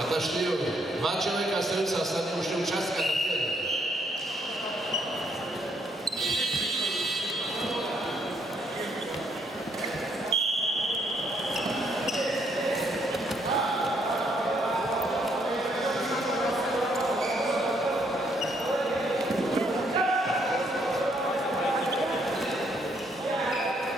אתה שנייה, מה צ'רק הסרצה עשה לנו שום צ'סקה נפל?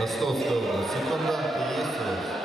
Ростовская область. Секунданты есть у вас?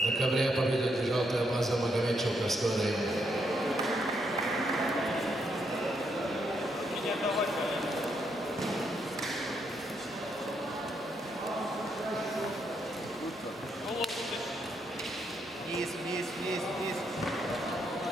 В декабре победу одержал Таймаза Магомед Челковского района.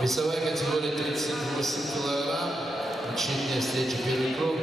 Весовая категория 38 килограмм. Учебная встреча первый круг.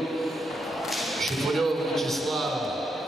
Шипулев Вячеслав,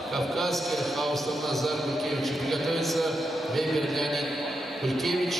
Кавказская, Хаустов Назар Кулькевич. Приготовится Вебер Леонид Кулькевич,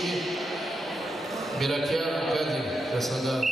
Миракян Кадим, Краснодар.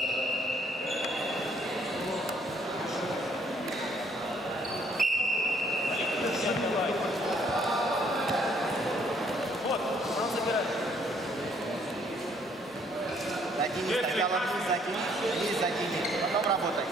Затяни сначала вниз, затяни, вниз затяни, потом работай.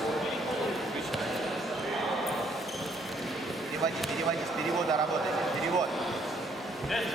Переводи, переводи, с перевода работайте, перевод. Вот. Адам, перевод, перевод, Давай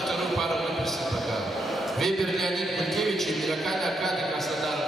вторую пару выпустим пока. Вебер Леонид Кулькевич и Миракан Аркадий Краснодар.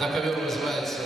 На ковер вызывается.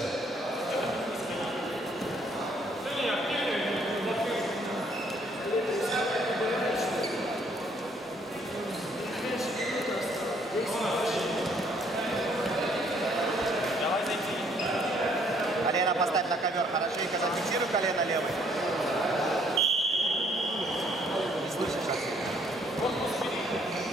Колено поставь на ковер, хорошенько зафиксируй колено левый.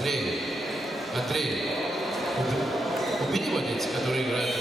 Андрей, Андрей, убери вот эти, которые играют.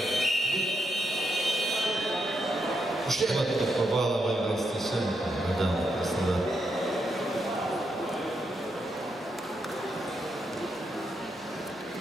Ушли. Вот попала в Стешенко, Адам Краснодар.